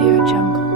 Audio Jungle.